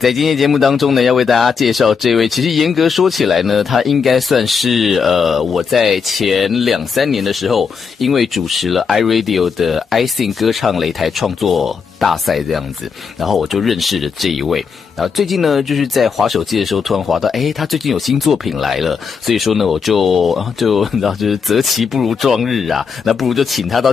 在今天节目当中呢，要为大家介绍这位。其实严格说起来呢，他应该算是呃，我在前两三年的时候，因为主持了 iRadio 的 i sing 歌唱擂台创作大赛这样子，然后我就认识了这一位。然后最近呢，就是在滑手机的时候，突然滑到，哎，他最近有新作品来了，所以说呢，我就就然后，就是择其不如撞日啊，那不如就请他到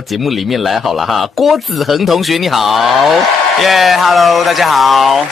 节目里面来好了哈。郭子恒同学，你好，耶，Hello，大家好。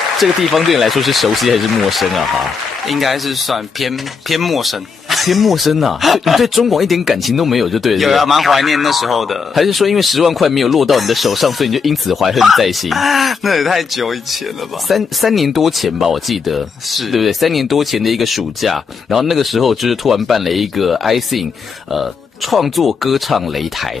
这个地方对你来说是熟悉还是陌生啊？哈，应该是算偏偏陌生，偏陌生呐。你对中广一点感情都没有，就对了。有啊，蛮怀念那时候的。还是说因为十万块没有落到你的手上，所以你就因此怀恨在心？那也太久以前了吧？三三年多前吧，我记得是对不对？三年多前的一个暑假，然后那个时候就是突然办了一个 i sing，呃。创作歌唱擂台，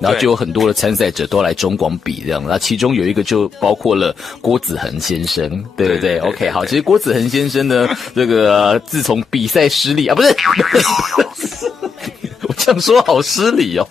然后就有很多的参赛者都来中广比这样，然后其中有一个就包括了郭子恒先生，对不对？OK，好，其实郭子恒先生呢，这个自从比赛失利啊，不是，我这样说好失礼哦。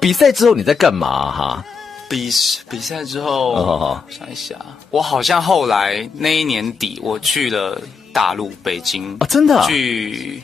比赛之后你在干嘛哈？比比赛之后，想一下，我好像后来那一年底我去了大陆北京啊，真的去。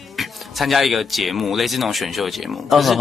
参加一个节目，类似那种选秀节目。可是，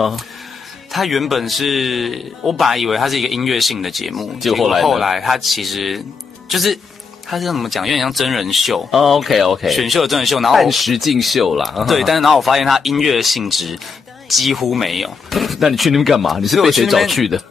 他原本是我本来以为他是一个音乐性的节目，结果后来他其实就是他是怎么讲，有点像真人秀。OK OK，选秀的真人秀，然后半实境秀啦。对，但是然后我发现他音乐性质几乎没有。那你去那边干嘛？你是被谁找去的？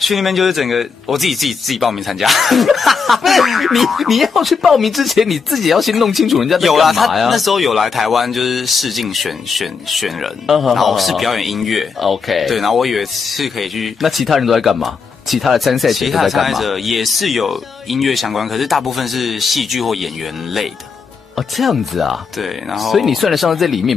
去那边就是整个我自己自己自己报名参加。你你要去报名之前，你自己要先弄清楚人家有啦，他那时候有来台湾，就是试镜选选选人，然后是表演音乐。OK，对，然后我以为是可以去。那其他人都在干嘛？其他的参赛者其他参赛者也是有音乐相关，可是大部分是戏剧或演员类的。哦，这样子啊。对，然后所以你算得上在里面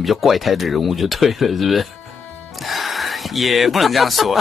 比较怪胎的人物就对了，是不是？也不能这样说，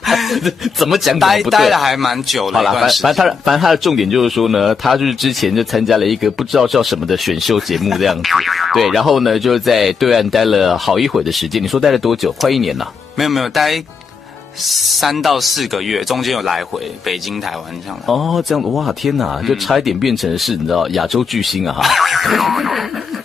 怎么讲待待了还蛮久的。好了，反反正他反正他的重点就是说呢，他就是之前就参加了一个不知道叫什么的选秀节目这样子，对，然后呢就在对岸待了好一会的时间。你说待了多久？快一年了？没有没有待。三到四个月，中间有来回北京、台湾这样。哦，这样子哇，天哪，就差一点变成是，你知道亚洲巨星啊！哈，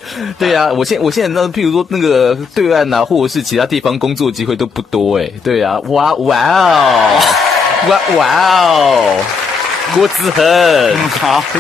对呀，我现我现在那，譬如说那个对岸呐，或者是其他地方工作机会都不多哎。对呀，哇哇哦，哇哇哦，郭子恒，好。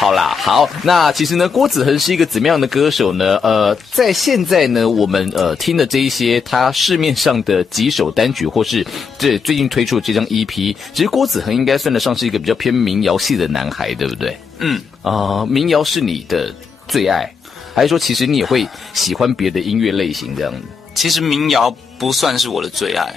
好啦，好，那其实呢，郭子恒是一个怎么样的歌手呢？呃，在现在呢，我们呃听的这一些他市面上的几首单曲，或是这最近推出的这张 EP，其实郭子恒应该算得上是一个比较偏民谣系的男孩，对不对？嗯，啊，民谣是你的最爱，还是说其实你也会喜欢别的音乐类型这样子？其实民谣不算是我的最爱，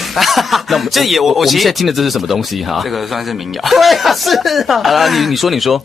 那我们 这也我我现在听的这是什么东西哈？这个算是民谣，对啊，是啊。啊，你你说你说，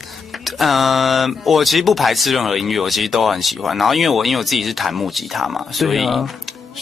嗯，我其实不排斥任何音乐，我其实都很喜欢。然后因为我因为我自己是弹木吉他嘛，所以。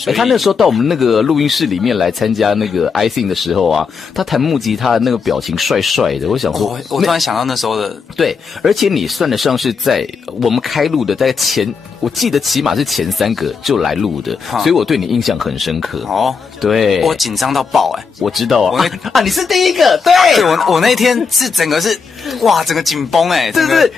哎，他那时候到我们那个录音室里面来参加那个 I Think 的时候啊，他弹木吉他的那个表情帅帅的，我想说，我突然想到那时候的对，而且你算得上是在我们开录的大概前，我记得起码是前三个就来录的，所以我对你印象很深刻。哦。对，我紧张到爆哎，我知道啊，啊，你是第一个，对，对我我那天是整个是哇，整个紧绷哎，对对，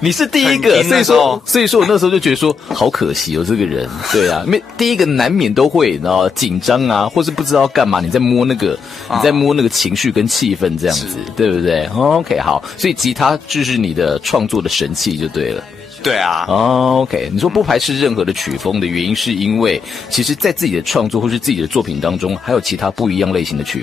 你是第一个，所以说所以说我那时候就觉得说好可惜哦，这个人，对啊，没第一个难免都会。然后紧张啊，或是不知道干嘛，你在摸那个，你在摸那个情绪跟气氛这样子，对不对？OK，好，所以吉他就是你的创作的神器就对了。对啊，OK，你说不排斥任何的曲风的原因，是因为其实，在自己的创作或是自己的作品当中，还有其他不一样类型的曲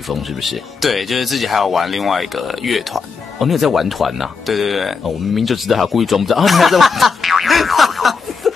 风，是不是？对，就是自己还要玩另外一个乐团。哦，你有在玩团呐？对对对，哦，我明明就知道，还故意装不知道啊，你还在玩。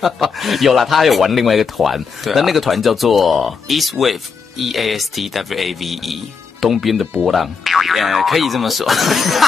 有啦，他还有玩另外一个团，那那个团叫做 East Wave，E A S T W A V E，东边的波浪，呃，可以这么说。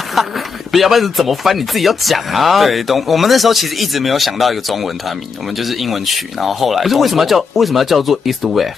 不要不然怎么翻？你自己要讲啊。对，东，我们那时候其实一直没有想到一个中文团名，我们就是英文曲，然后后来不是为什么要叫为什么要叫做 East Wave？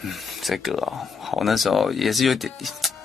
嗯，这个哦，我那时候也是有点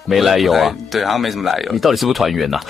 没来由啊，对，好像没什么来由。你到底是不是团员呐？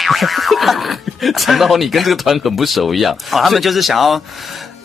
讲到你跟这个团很不熟一样。哦，他们就是想要。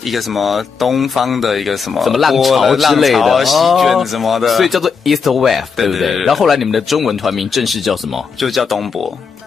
一个什么东方的一个什么什么浪潮之类的席卷什么的，所以叫做 East Wave，对不对？对对对然后后来你们的中文团名正式叫什么？就叫东博，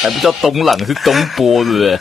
还不叫东朗，是东波，对不对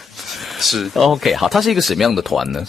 是？OK，好，它是一个什么样的团呢？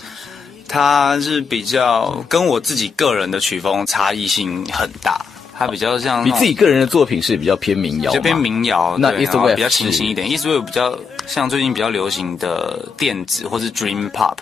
它是比较跟我自己个人的曲风差异性很大，它比较像你自己个人的作品是比较偏民谣吗，就偏民谣，那对 East 然后 Wave 比较清新一点。East Wave 比较像最近比较流行的电子或是 Dream Pop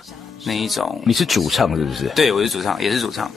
那一种。你是主唱是不是？对，我是主唱，也是主唱。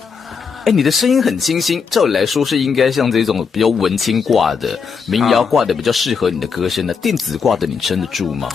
哎，你的声音很清新，照理来说是应该像这种比较文青挂的、民谣挂的比较适合你的歌声的。电子挂的你撑得住吗？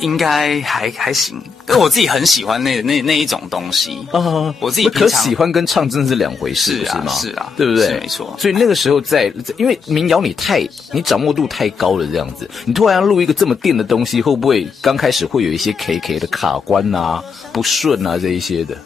应该还还行，但我自己很喜欢那那那一种东西。啊我自己可喜欢跟唱真的是两回事，是啊吗？是啊对不对？是没错所以那个时候在，因为民谣你太你掌握度太高了，这样子，你突然要录一个这么电的东西，会不会刚开始会有一些 K K 的卡关啊、不顺啊这一些的？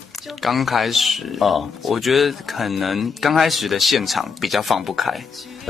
刚开始哦我觉得可能刚开始的现场比较放不开，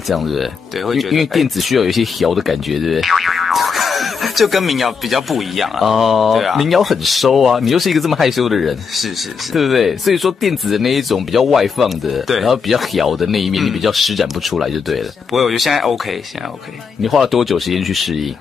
这样对不对？对会觉得因为因为电子需要有一些摇的感觉，对不对？就跟民谣比较不一样啊。哦，对啊，民谣很收啊，你又是一个这么害羞的人。是是是，对不对？所以说电子的那一种比较外放的，对然后比较摇的那一面，你比较施展不出来就对了。不会，我觉得现在 OK，现在 OK。你花了多久时间去适应？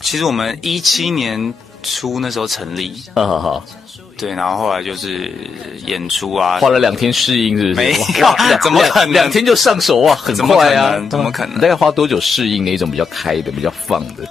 其实我们一七年初那时候成立，啊，好好，对，然后后来就是演出啊，花了两天适应，是不是？没怎么可能两两天就上手啊，很快啊？怎么可能你大概花多久适应那种比较开的、比较放的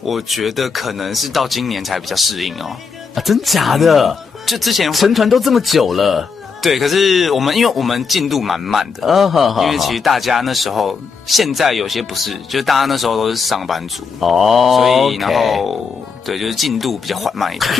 我觉得可能是到今年才比较适应哦。啊？真假的？就之前成团都这么久了对，可是我们因为我们进度蛮慢的，啊！好好，因为其实大家那时候，现在有些不是，就是大家那时候都是上班族，哦，所以然后对，就是进度比较缓慢一点。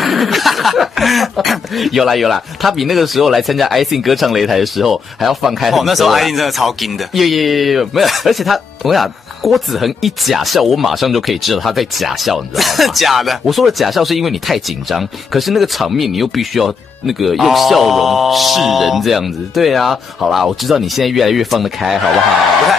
有啦有啦，他比那个时候来参加 i sing 歌唱擂台的时候还要放开哦，那时候啦艾琳真的超劲的，有有有有有没有？而且他，我跟你讲，郭子恒一假笑，我马上就可以知道他在假笑，你知道真的吗？假的？我说的假笑是因为你太紧张，可是那个场面你又必须要那个用笑容哦示人这样子。对啊，好啦，我知道你现在越来越放得开，好不好？不太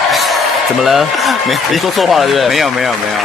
怎么了？没有你说错话了，对不对？没有没有没有，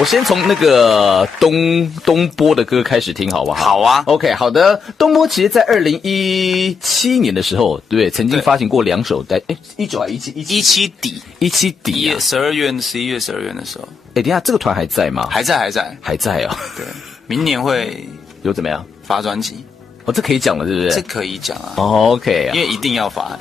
我先从那个东东波的歌开始听，好不好？好啊 OK，好的。东波其实在二零一七年的时候，对？曾经发行过两首单，哎，一九还一七一七一七底一七底。十二月十一月十二月的时候哎，等一下这个团还在吗？还在还在，还在啊？对，明年会 有怎么样？发专辑，哦，这可以讲了，是不是？这可以讲啊，哦 OK 啊因，为一定要发。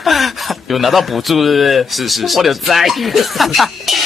有拿到补助，是不是？是是是我有栽。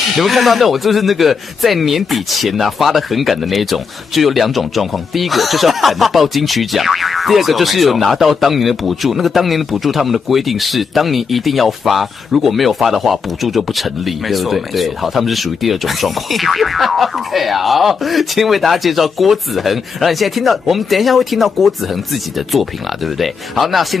你们看到那种就是那个在年底前呐、发的很赶的那一种，就有两种状况。第一个就是要赶着报金曲奖，第二个就是有拿到当年的补助。那个当年的补助，他们的规定是当年一定要发，如果没有发的话，补助就不成立，对不对？对，好，他们是属于第二种状况。OK 好，今天为大家介绍郭子恒，然后你现在听到，我们等一下会听到郭子恒自己的作品啦，对不对？好，那现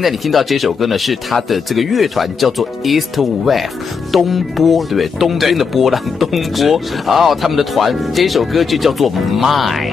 在你听到这首歌呢，是他的这个乐团叫做 East Wave 东波，对不对？东边的波东波哦，他们的团这一首歌就叫做《My》。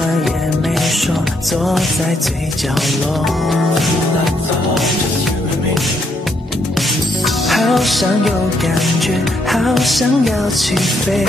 么也没说，坐在最角落。好想有感觉，好想要起飞。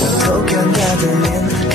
我偷看他的脸，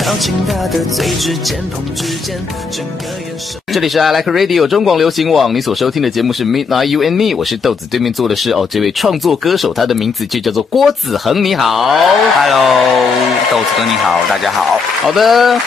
靠近他的嘴，指尖碰指尖，整个眼神。这里是 I Like Radio 中广流行网，你所收听的节目是 Midnight You and Me，我是豆子，对面坐的是哦，这位创作歌手，他的名字就叫做郭子恒，你好。Hello，豆子哥你好，大家好。好的，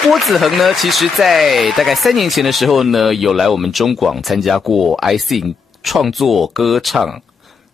郭子恒呢，其实在大概三年前的时候呢，有来我们中广参加过 I Sing 创作歌唱。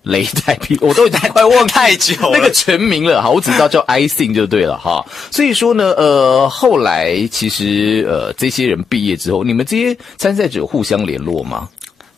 擂台比我都已经快忘太久了那个全名了，哈，我只知道叫 I Sing 就对了哈。所以说呢，呃，后来其实呃这些人毕业之后，你们这些参赛者互相联络吗？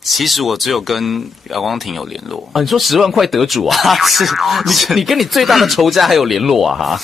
其实我只有跟姚光廷有联络。啊，你说十万块得主啊？是，你你跟你最大的仇家还有联络啊？哈，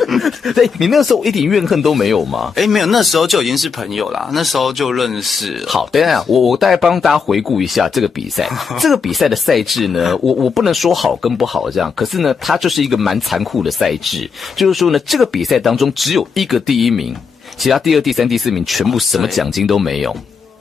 对你那个时候一点怨恨都没有吗？哎，没有，那时候就已经是朋友啦，那时候就认识了。好，等一下，我我大概帮大家回顾一下这个比赛。这个比赛的赛制呢，我我不能说好跟不好这样，可是呢，它就是一个蛮残酷的赛制，就是说呢，这个比赛当中只有一个第一名，其他第二、第三、第四名全部什么对奖金都没有，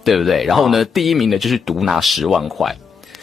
对不对？然后呢，第一名呢就是独拿十万块。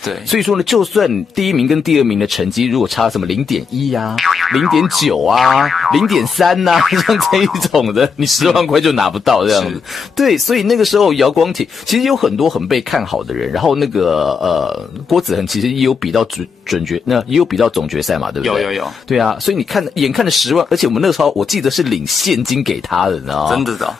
对，所以说呢，就算第一名跟第二名的成绩如果差什么零点一呀、零点九啊、零点三呐，像这一种的，你十万块就拿不到这样子。对，所以那个时候姚光廷其实有很多很被看好的人，然后那个呃郭子恒其实也有比到准准决，那也有比到总决赛嘛，对不对？有有有对啊，所以你看眼看着十万，而且我们那时候我记得是领现金给他的，你知道吗？真的的哦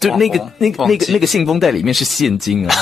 就那个那个那个那个信封袋里面是现金啊。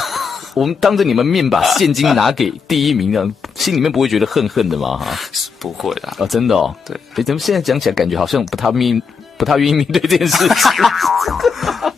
我们当着你们面把 现金拿给第一名，的心里面不会觉得恨恨的吗？哈，不会啊。哦，真的哦，对诶，怎么现在讲起来感觉好像不太面 不太愿意面对这件事情？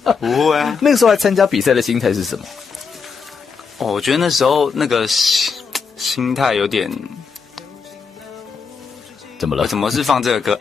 不会啊。那个时候来参加比赛的心态是什么？哦，我觉得那时候那个心心态有点，怎么了？怎么是放这个歌？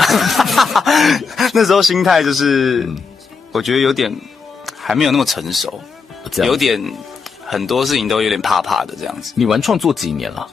那时候心态就是，我觉得有点还没有那么成熟，有点很多事情都有点怕怕的这样子。你玩创作几年了？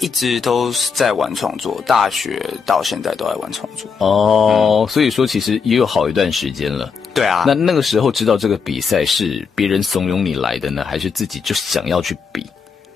一直都是在玩创作，大学到现在都在玩创作。哦，所以说其实也有好一段时间了。对啊，那那个时候知道这个比赛是别人怂恿你来的呢，还是自己就想要去比？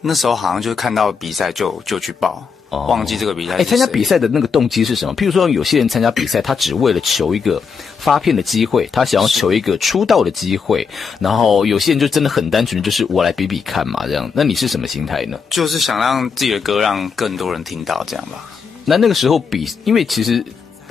那时候好像就看到比赛就就去报，哦忘记这个比赛。哎，参加比，赛的那个动机是什么？譬如说，有些人参加比赛，他只为了求一个发片的机会，他想要求一个出道的机会，然后有些人就真的很单纯的就是我来比比看嘛，这样。那你是什么心态呢？就是想让自己的歌让更多人听到，这样吧。那那个时候比，因为其实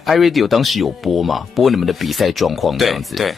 iRadio 当时有播嘛，播你们的比赛状况这样子。。对，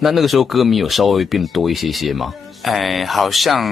那那个时候歌迷有稍微变多一些些吗？哎，好像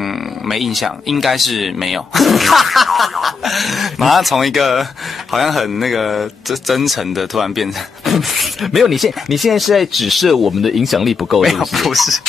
没印象，应该是没有。马上从一个好像很那个真真诚的，突然变成 没有，你现你现在是在指涉我们的影响力不够，是不是？不是。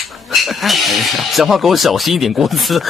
讲话给我小心一点，郭子。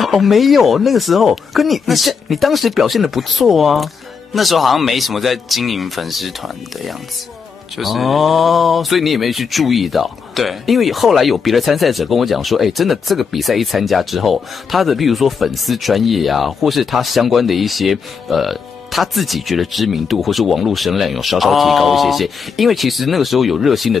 哦，没有，那个时候可你你现你当时表现的不错啊。那时候好像没什么在经营粉丝团的样子，就是、哦，所以你也没去注意到。对。因为后来有别的参赛者跟我讲说，哎，真的这个比赛一参加之后，他的比如说粉丝专业啊，或是他相关的一些呃。他自己觉得知名度或是网络声量有稍稍提高一些些，因为其实那个时候有热心的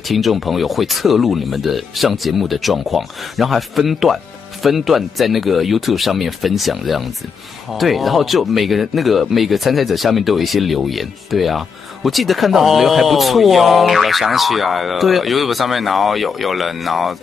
听众朋友会侧录你们的上节目的状况，然后还分段分段在那个 YouTube 上面分享这样子，对，然后就每个人那个每个参赛者下面都有一些留言，对啊，我记得看到还不错啊，有了，想起来了。对，YouTube 上面然后有有人，然后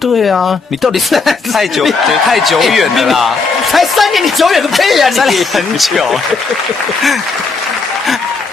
对啊，你到底是太久，对，太久远了啦，才 三年，你久远个屁啊！三你年很久。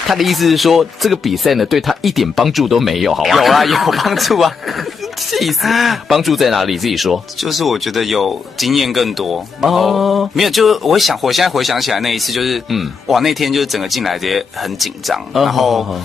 他的意思是说，这个比赛呢，对他一点帮助都没有，好吧？有啊，有帮助啊。气死！帮助在哪里？自己说。就是我觉得有经验更多，然哦后没有，就是我想，我现在回想起来那一次，就是嗯嗯，哇，那天就是整个进来直接很紧张，嗯然后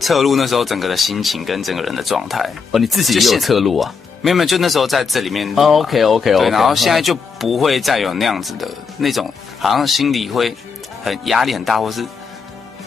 侧录那时候整个的心情跟整个人的状态，哦，你自己也有侧录啊？没有没有，就那时候在这里面哦，OK，OK，OK，对，然后现在就不会再有那样子的那种，好像心里会很压力很大，或是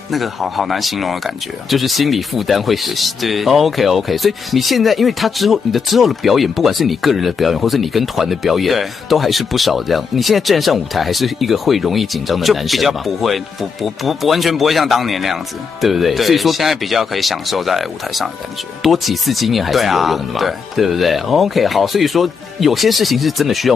那个好好难形容的感觉啊。就是心理负担会是。对，OK OK，所以你现在，因为他之后你的之后的表演，不管是你个人的表演，或是你跟团的表演，对都还是不少这样。你现在站上舞台，还是一个会容易紧张的男生嘛？较不会，不不不不完全不会像当年那样子。对不对？对，所以说现在比较可以享受在舞台上的感觉。多几次经验还是有用的嘛，对对不对？OK，好，所以说有些事情是真的需要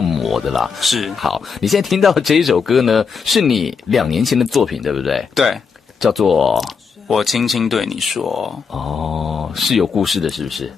磨的啦。是，好，你现在听到的这一首歌呢，是你两年前的作品，对不对？对叫做我轻轻对你说，哦，是有故事的，是不是？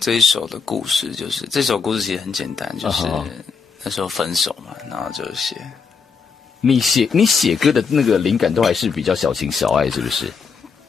这一首的故事就是这首故事其实很简单，就是哦那时候分手嘛，然后就写。你写你写歌的那个灵感都还是比较小情小爱，是不是？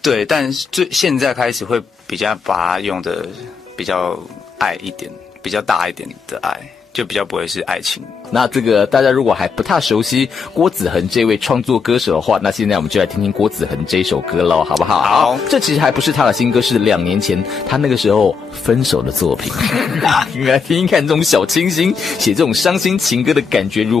对，但是最现在开始会比较把它用的比较爱一点，比较大一点的爱，就比较不会是爱情。那这个大家如果还不太熟悉郭子恒这位创作歌手的话，那现在我们就来听听郭子恒这首歌喽，好不好？好这其实还不是他的新歌，是两年前他那个时候分手的作品。你来听听看，这种小清新写这种伤心情歌的感觉如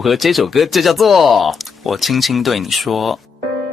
何？这首歌就叫做。我轻轻对你说，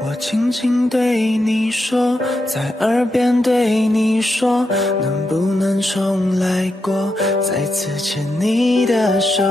我轻轻对你说，在耳边对你说，能不能重来过？再次牵你的手，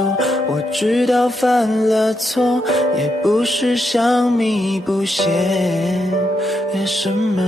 我知道犯了错，也不是想弥补些什么。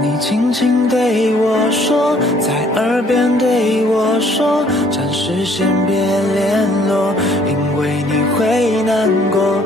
你轻轻对我说，在耳边对我说，暂时先别联络，因为你会难过。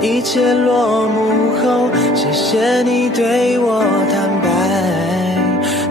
一切落幕后，谢谢你对我坦白，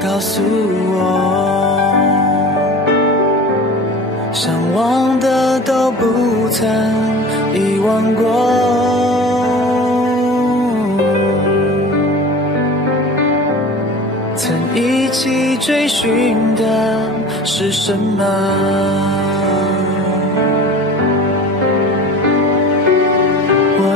告诉我，想忘的都不曾遗忘过。曾一起追寻的是什么？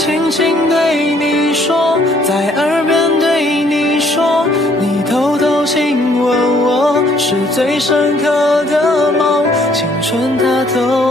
轻轻对你说，在耳边对你说，你偷偷亲吻我，是最深刻的梦。青春它偷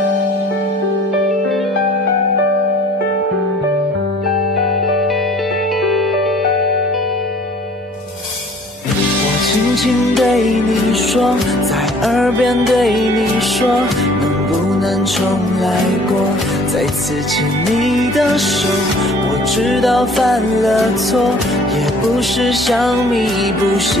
过？再次牵你的手，我知道犯了错，也不是想弥补些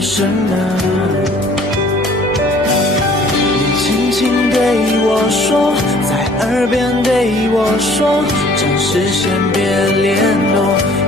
什么。你轻轻对我说，在耳边对我说，暂时先别联络，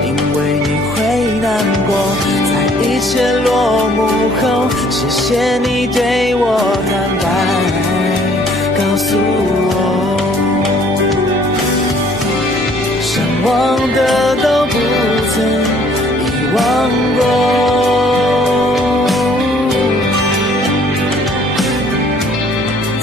因为你会难过。在一切落幕后，谢谢你对我坦白，忘的都不曾遗忘过。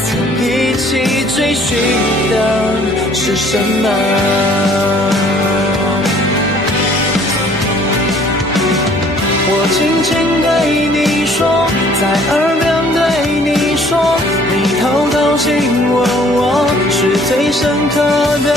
曾一起追寻的是什么？我轻轻对你说，在耳边对你说，你偷偷亲吻我，是最深刻的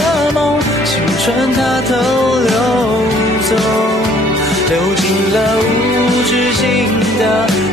梦。青春它偷流走，流进了无止境的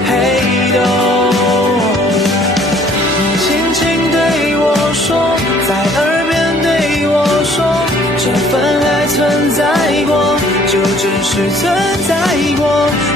黑洞。你轻轻对我说，在耳边对我说，这份爱存在过，就真实存在过，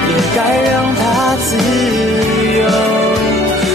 也该让它自由，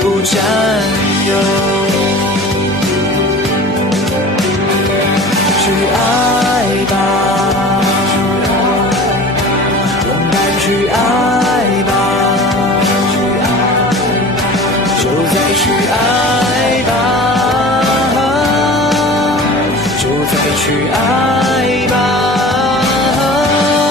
不占有。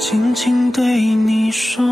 轻轻对你说，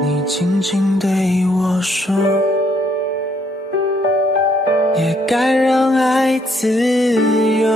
你轻轻对我说，也该让爱自由。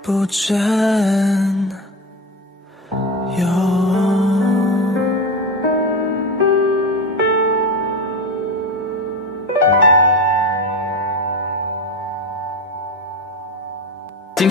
不占有。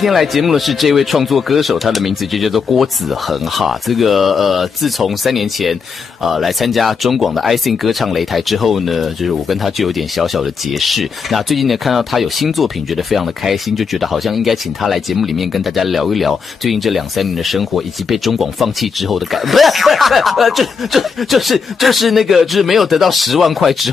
今天来节目的是这位创作歌手，他的名字就叫做郭子恒哈。这个呃，自从三年前呃来参加中广的 i sing 歌唱擂台之后呢，就是我跟他就有点小小的结识。那最近呢，看到他有新作品，觉得非常的开心，就觉得好像应该请他来节目里面跟大家聊一聊最近这两三年的生活，以及被中广放弃之后的感，不是不是呃，就就就是就是那个就是没有得到十万块之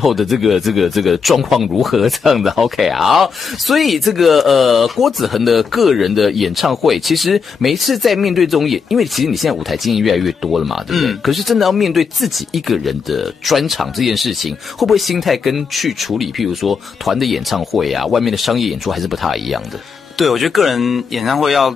后的这个这个这个状况如何这样的。OK 好，所以这个呃郭子恒的个人的演唱会，其实每一次在面对这种演，因为其实你现在舞台经验越来越多了嘛，对不对？可是真的要面对自己一个人的专场这件事情，会不会心态跟去处理，譬如说团的演唱会啊，外面的商业演出还是不太一样的？对，我觉得个人演唱会要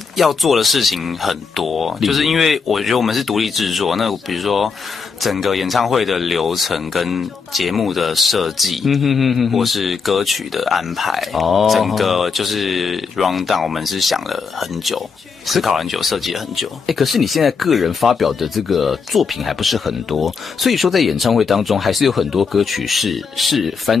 要做的事情很多，就是因为我觉得我们是独立制作，那比如说整个演唱会的流程跟节目的设计，嗯哼哼哼哼或是歌曲的安排，哦整个就是 round down，我们是想了很久，思考很久，设计了很久。哎，可是你现在个人发表的这个作品还不是很多，所以说在演唱会当中还是有很多歌曲是是翻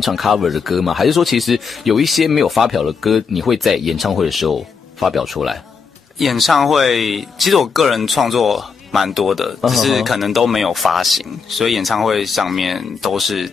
唱 cover 的歌吗？还是说其实有一些没有发表的歌，你会在演唱会的时候发表出来？演唱会其实我个人创作蛮多的，嗯只是可能都没有发行，所以演唱会上面都是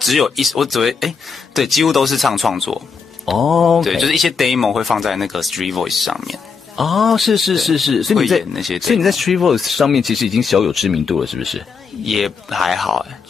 只有一我只会哎，对，几乎都是唱创作，哦，对，就是一些 demo 会放在那个 Street Voice 上面。哦，是是是是，所以你在那些所以你在 Street Voice 上面其实已经小有知名度了，是不是？也还好哎，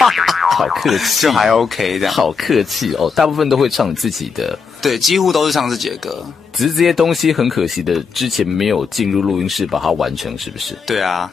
好客气，就还 OK 这样。好客气哦，大部分都会唱自己的，对，几乎都是唱自己的歌。只是这些东西很可惜的，之前没有进入录音室把它完成，是不是？对啊，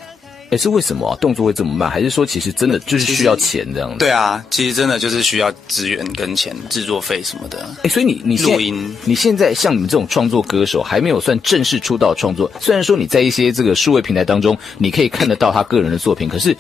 哎，是为什么啊？动作会这么慢？还是说其实真的就是需要钱这样子？对啊，其实真的就是需要资源跟钱、制作费什么的。哎，所以你你录音你现在像你们这种创作歌手，还没有算正式出道的创作。虽然说你在一些这个数位平台当中，你可以看得到他个人的作品，可是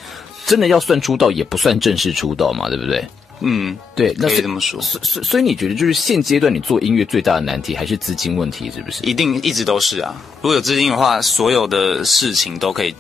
真的要算出道，也不算正式出道嘛，对不对？嗯，对，那可以这么说所所所以你觉得就是现阶段你做音乐最大的难题还是资金问题，是不是？一定一直都是啊。如果有资金的话，所有的事情都可以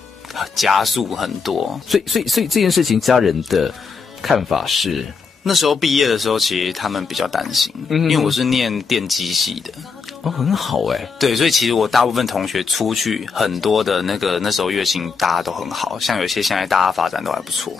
加速很多。所以所以所以这件事情，家人的看法是那时候毕业的时候，其实他们比较担心，因为我是念电机系的，哦，很好哎、对，所以其实我大部分同学出去，很多的那个那时候月薪大家都很好，像有些现在大家发展都还不错。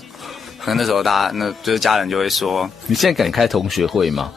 可能那时候大家那就是家人就会说，你现在敢开同学会吗？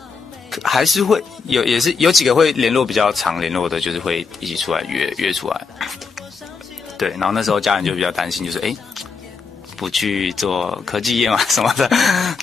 还是会有也是有几个会联络比较常联络的，就是会一起出来约约出来。对，然后那时候家人就比较担心，就是哎，不去做科技业嘛什么的。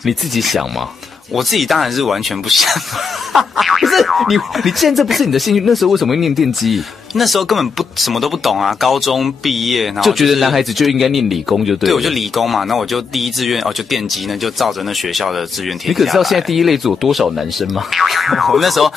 你自己想吗？我自己当然是完全不想，不是你，你既然这不是你的兴趣，那时候为什么会念电机？那时候根本不什么都不懂啊。高中毕业，然后、就觉得男孩子就应该念理工就对了。对我就理工嘛，那我就第一志愿哦就电机呢，就照着那学校的志愿填。你可知道现在第一类组有多少男生吗？我那时候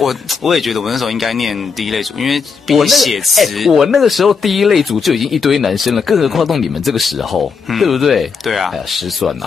我我也觉得我那时候应该念第一类组，因为毕竟写词、哎我那个时候第一类组就已经一堆男生了，更何况到你们这个时候，对不对？对啊哎呀，失算呐、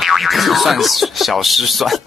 算小失算。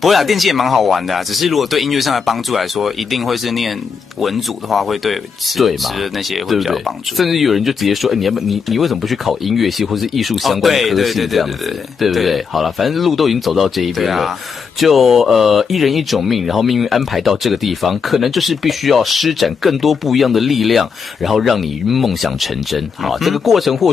不会啊，电器也蛮好玩的啊，只是如果对音乐上的帮助来说，一定会是念文组的话，会对词对嘛词的那些会比较有帮助。甚至有人就直接说：“哎，你要不你你为什么不去考音乐系或是艺术相关的科系这样子？对不对对？好了，反正路都已经走到这一边了啊，就呃一人一种命，然后命运安排到这个地方，可能就是必须要施展更多不一样的力量，然后让你梦想成真。好，这个过程或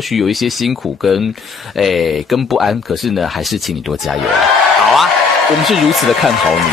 许有一些辛苦跟诶跟不安，可是呢，还是请你多加油。好啊，我们是如此的看好你，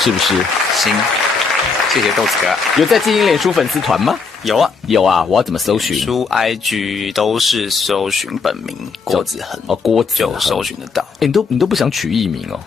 是不是？行，谢谢豆子哥。有在经营脸书粉丝团吗？有啊，有啊，我要怎么搜寻？书 IG 都是搜寻本名郭子恒，哦，郭子就搜寻得到。哎，你都你都不想取艺名哦？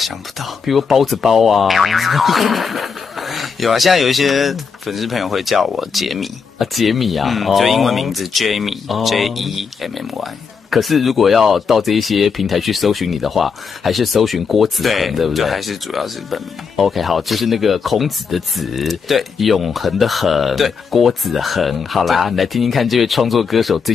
想不到，比如包子包啊，有啊，现在有一些粉丝朋友会叫我杰米，啊，杰米啊，就英文名。字 Jamie 哦 J E M M Y。可是如果要到这一些平台去搜寻你的话，还是搜寻郭子恒，对不对对还是主要是本名。？OK，好，就是那个孔子的子，对永恒的恒，对，郭子恒。好啦，你来听听看这位创作歌手最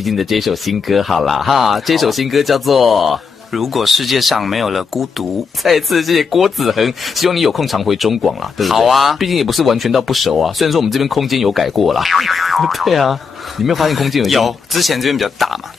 近的这首新歌，好啦哈，这首新歌叫做。如果世界上没有了孤独，再次谢谢郭子恒，希望你有空常回中广啦，对不对？好啊毕竟也不是完全到不熟啊。虽然说我们这边空间有改过啦，对啊，你没有发现空间有有之前这边比较大嘛，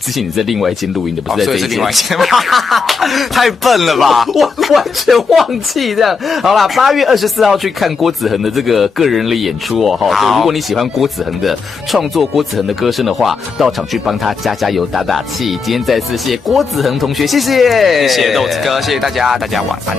之前你在另外一间录音的，不哦，是在这一间。所以是另外一间吗？太笨了吧！我完全忘记这样。好啦，八月二十四号去看郭子恒的这个个人的演出哦，哈。好就如果你喜欢郭子恒的创作，郭子恒的歌声的话，到场去帮他加加油、打打气。今天再次谢谢郭子恒同学，谢谢，谢谢豆子。哥，谢谢大家，大家晚安。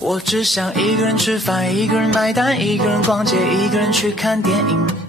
我只想一个人吃饭，一个人买单，一个人逛街，一个人去看电影。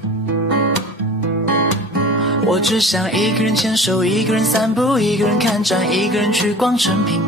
我只想一个人牵手，一个人散步，一个人看展，一个人去逛成品。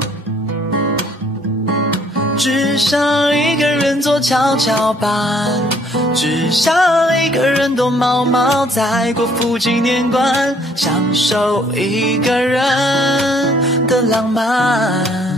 只想一个人坐跷跷板，只想一个人躲猫猫在国父纪念馆，享受一个人的浪漫。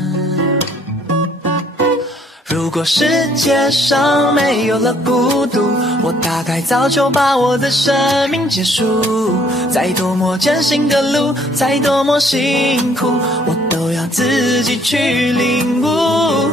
如果世界上没有了孤独，我大概早就把我的生命结束。再多么艰辛的路，再多么辛苦，我都要自己去领悟。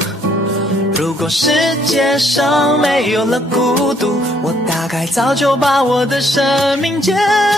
如果世界上没有了孤独，我大概早就把我的生命结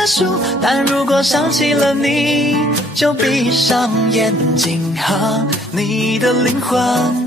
束。但如果想起了你，就闭上眼睛和你的灵魂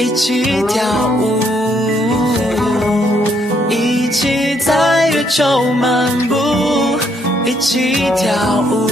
一起跳舞，一起在月球漫步，一起跳舞，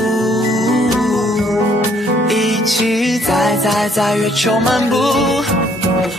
一起在在在月球漫步。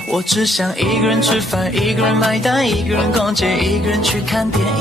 我只想一个人吃饭，一个人买单，一个人逛街，一个人去看电影。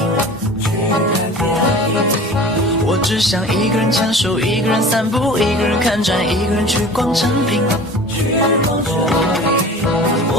我只想一个人牵手，一个人散步，一个人看展，一个人去逛成品。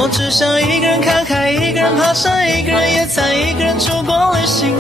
我只想一个人看海，一个人爬山，一个人野餐，一个人出国旅行。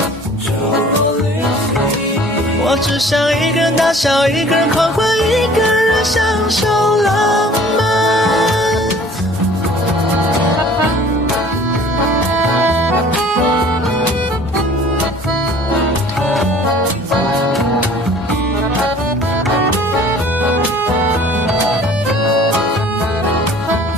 我只想一个人大笑，一个人狂欢，一个人享受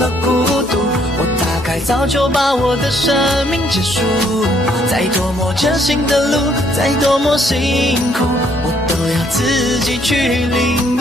了孤独，我大概早就把我的生命结束。再多么艰辛的路，再多么辛苦，我都要自己去领悟。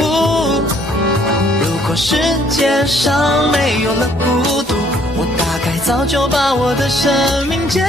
如果世界上没有了孤独，我大概早就把我的生命结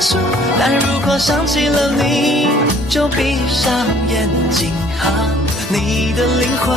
束。但如果想起了你，就闭上眼睛和你的灵魂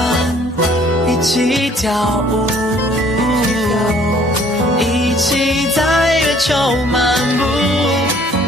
一起跳舞，一起在月球漫步，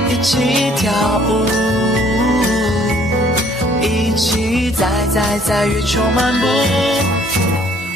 一起跳舞，一起在在在月球漫步。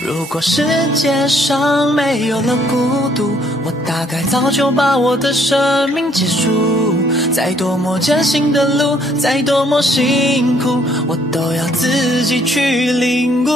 如果世界上没有了孤独，我大概早就把我的生命结束。再多么艰辛的路，再多么辛苦，我都要自己去领悟。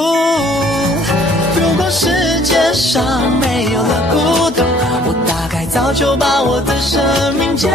如果世界上没有了孤独，我大概早就把我的生命结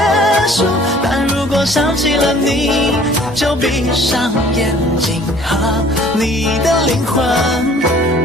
束。但如果想起了你，就闭上眼睛和你的灵魂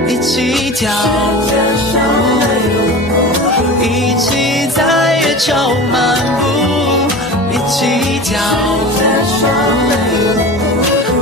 一起跳舞，一起在月球漫步，一起跳舞，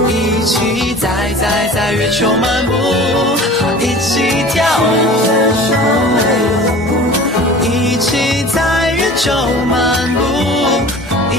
一起在在在月球漫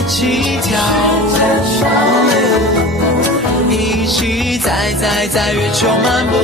一起跳舞，一起在在在月球漫步。